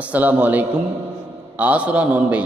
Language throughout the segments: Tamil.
அஸ்லாம் அலைக்கும். ஆசுரா நோன்பை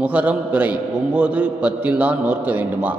முகரம் பிறை ஒம்பது பத்தில்தான் நோற்க வேண்டுமா?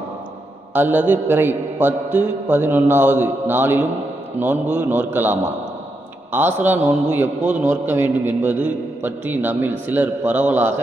அல்லது பிறை பத்து பதினொன்றாவது நாளிலும் நோன்பு நோற்கலாமா? ஆசுரா நோன்பு எப்போது நோற்க வேண்டும் என்பது பற்றி நம்மில் சிலர் பரவலாக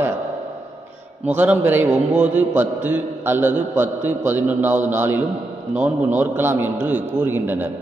முகரம் பிறை ஒம்பது பத்து அல்லது பத்து பதினொன்றாவது நாளிலும் நோன்பு நோற்கலாம் என்று கூறுகின்றனர்.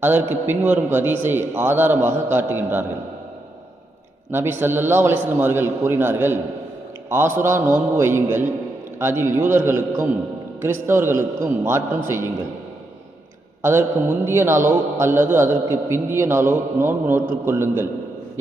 அதற்கு பின்வரும் கதீசை ஆதாரமாக காட்டுகின்றார்கள். நபி சல்லல்லா அலைஹி அவர்கள் கூறினார்கள் ஆசுரா நோன்பு வையுங்கள் அதில் யூதர்களுக்கும் கிறிஸ்தவர்களுக்கும் மாற்றம் செய்யுங்கள். அதற்கு முந்திய நாளோ அல்லது அதற்கு பிந்திய நாளோ நோன்பு நோற்றுக்கொள்ளுங்கள்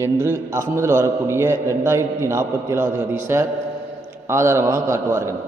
என்று அகமதில் வரக்கூடிய ரெண்டாயிரத்தி நாற்பத்தி ஏழாவது ஹதீஸை ஆதாரமாக காட்டுவார்கள்.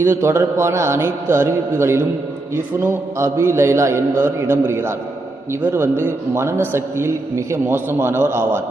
இது தொடர்பான அனைத்து அறிவிப்புகளிலும் இஃப்னு அபி லைலா என்பவர் இடம்பெறுகிறார் இவர் வந்து மனன சக்தியில் மிக மோசமானவர் ஆவார்.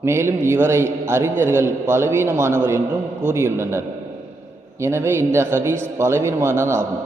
மேலும் இவரை அறிஞர்கள் பலவீனமானவர் என்றும் கூறியுள்ளனர். எனவே இந்த ஹதீஸ் பலவீனமானது ஆகும்.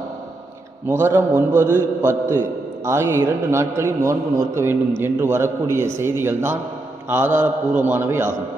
முகரம் ஒன்பது பத்து ஆகிய இரண்டு நாட்களில் நோன்பு நோக்க வேண்டும் என்று வரக்கூடிய செய்திகள்தான் ஆதாரபூர்வமானவை ஆகும்.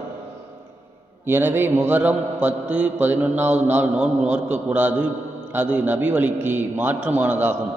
எனவே முகரம் பத்து பதினொன்றாவது நாள் நோன்பு நோக்கக்கூடாது. அது நபி வழிக்கு மாற்றமானதாகும்.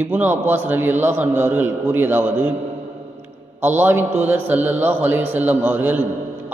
இபுனு அப்பாஸ் அலி அல்லாஹ் அவர்கள் கூறியதாவது அல்லாவின் தூதர் சல்லல்லாஹ் அலையுசல்லம் அவர்கள்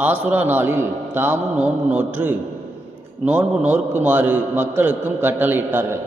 ஆசுரா நாளில் தாமும் நோன்பு நோற்று நோன்பு நோற்குமாறு மக்களுக்கும் கட்டளையிட்டார்கள்.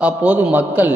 அப்போது மக்கள்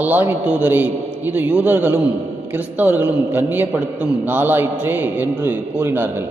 அல்லாவின் தூதரை இது யூதர்களும் கிறிஸ்தவர்களும் கண்ணியப்படுத்தும் நாளாயிற்றே என்று கூறினார்கள்.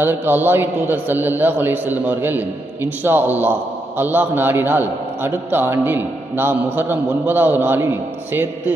அதற்கு அல்லாஹின் தூதர் சல்லல்லாஹ் செல்லும் அவர்கள் இன்ஷா அல்லாஹ் அல்லாஹ் நாடினால் அடுத்த ஆண்டில் நாம் முகர்ணம் ஒன்பதாவது நாளில் சேர்த்து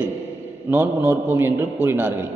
நோன்பு நோற்போம் என்று கூறினார்கள்.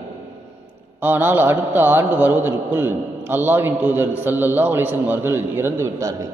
ஆனால் அடுத்த ஆண்டு வருவதற்குள் அல்லாவின் தூதர் சல்லல்லா அலிசன் அவர்கள் இறந்து விட்டார்கள்.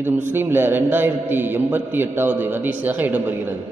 இது முஸ்லீமில் ரெண்டாயிரத்தி எண்பத்தி எட்டாவது ஹதீஸாக இடம்பெறுகிறது.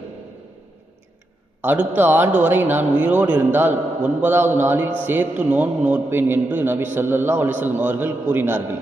அடுத்த ஆண்டு வரை நான் உயிரோடு இருந்தால் ஒன்பதாவது நாளில் சேர்த்து நோன்பு நோற்பேன் என்று நபி சல்லல்லா அலிசல்லம் அவர்கள் கூறினார்கள்.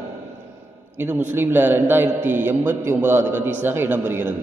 இது முஸ்லீமில் ரெண்டாயிரத்தி எண்பத்தி ஒன்பதாவது கதீஸாக இடம்பெறுகிறது.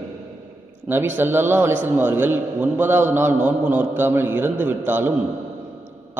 நபி சல்லல்லா அலிஸ்லம் அவர்கள் ஒன்பதாவது நாள் நோன்பு நோக்காமல் இறந்து விட்டாலும்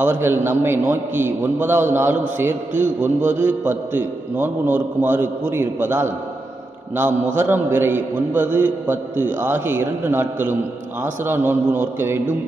அவர்கள் நம்மை நோக்கி ஒன்பதாவது நாளும் சேர்த்து ஒன்பது பத்து நோன்பு நோக்குமாறு கூறியிருப்பதால் நாம் முகரம் விரை ஒன்பது பத்து ஆகிய இரண்டு நாட்களும் ஆசுரா நோன்பு நோக்க வேண்டும்.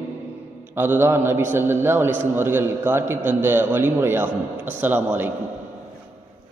அதுதான் நபி சல்லல்லா அலிஸ்லம் அவர்கள் காட்டி தந்த வழிமுறையாகும். அஸ்லாம் வலைக்கும்